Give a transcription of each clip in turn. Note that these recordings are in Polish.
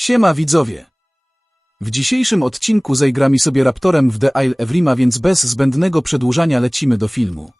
Siema widzowie! W dzisiejszym odcinku zaigramy sobie Raptorem w The Isle of Rima, więc bez zbędnego przedłużania lecimy do filmu.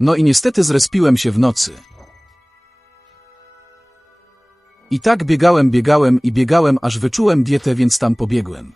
No i niestety zrespiłem się w nocy. I tak biegałem, biegałem i biegałem, aż wyczułem dietę, więc tam pobiegłem.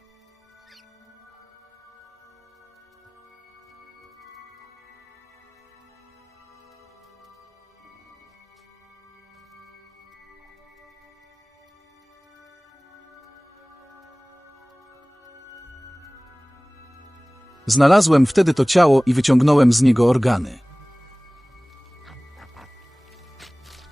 Znalazłem wtedy to ciało i wyciągnąłem z niego organy.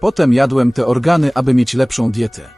Potem jadłem te organy, aby mieć lepszą dietę.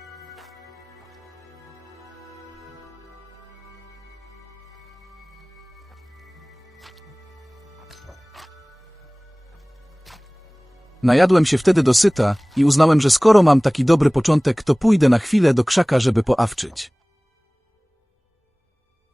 Najadłem się wtedy dosyta i uznałem, że skoro mam taki dobry początek, to pójdę na chwilę do krzaka, żeby poawczyć.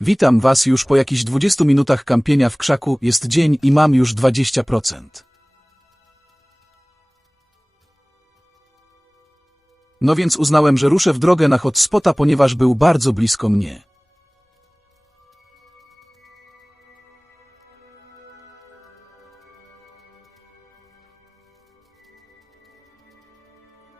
Witam Was już po jakichś 20 minutach kampienia w krzaku, jest dzień i mam już 20%. No więc uznałem, że ruszę w drogę na hotspota, ponieważ był bardzo blisko mnie.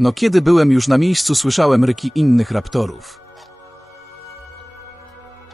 No kiedy byłem już na miejscu, słyszałem ryki innych raptorów.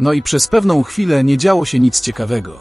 No i przez pewną chwilę nie działo się nic ciekawego.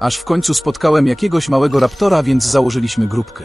Aż w końcu spotkałem jakiegoś małego raptora, więc założyliśmy grupkę.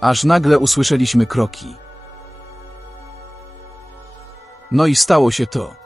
Aż nagle usłyszeliśmy kroki. No i stało się to.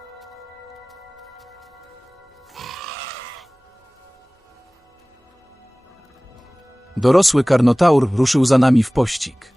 Dorosły karnotaur ruszył za nami w pościg.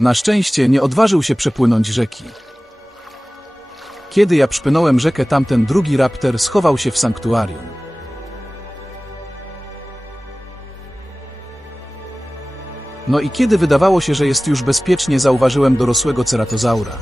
Na szczęście nie odważył się przepłynąć rzeki. Kiedy ja przypłynąłem rzekę, tamten drugi raptor schował się w sanktuarium. No i kiedy wydawało się, że jest już bezpiecznie, zauważyłem dorosłego ceratozaura.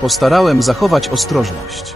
Postarałem zachować ostrożność.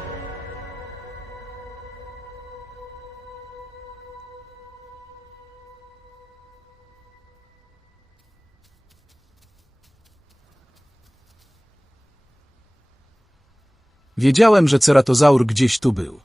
Wiedziałem, że ceratozaur gdzieś tu był.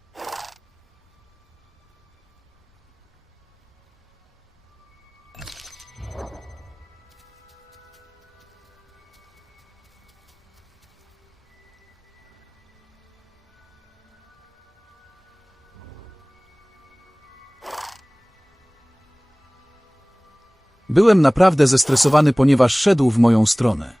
Byłem naprawdę zestresowany, ponieważ szedł w moją stronę.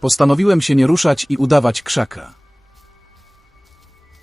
Postanowiłem się nie ruszać i udawać krzaka.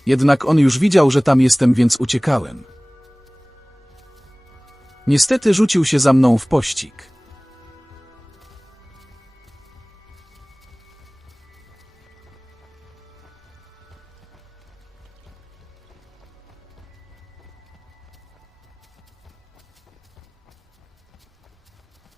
Jednak on już widział, że tam jestem, więc uciekałem. Niestety rzucił się za mną w pościg.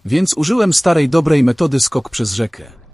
Więc użyłem starej dobrej metody skok przez rzekę.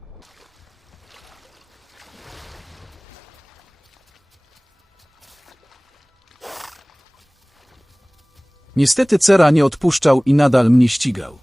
Niestety Cera nie odpuszczał i nadal mnie ścigał.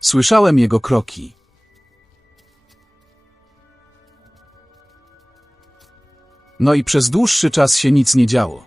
Słyszałem jego kroki. No i przez dłuższy czas się nic nie działo.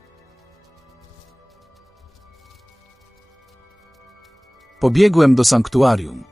Pobiegłem do sanktuarium.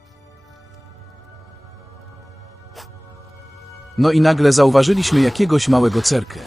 No i nagle zauważyliśmy jakiegoś małego cerkę.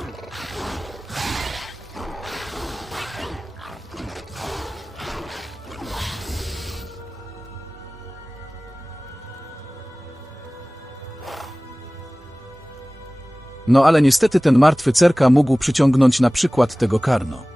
No ale niestety ten martwy cerka mógł przyciągnąć na przykład tego karno.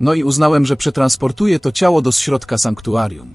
No i uznałem, że przetransportuję to ciało do środka sanktuarium.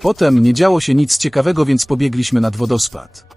Potem nie działo się nic ciekawego, więc pobiegliśmy nad wodospad.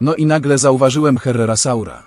No i nagle zauważyłem Herrerasaura.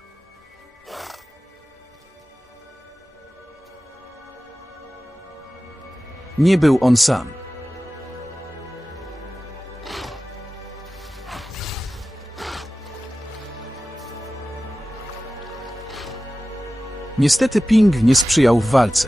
Nie był on sam. Niestety Ping nie sprzyjał w walce.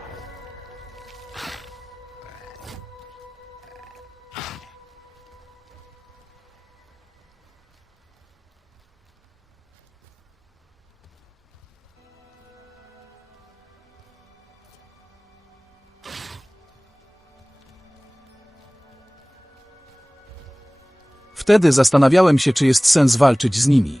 Wtedy zastanawiałem się, czy jest sens walczyć z nimi.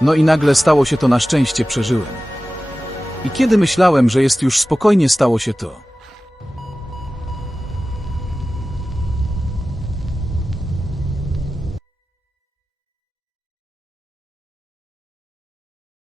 No i nagle stało się to na szczęście przeżyłem. I kiedy myślałem, że jest już spokojnie, stało się to.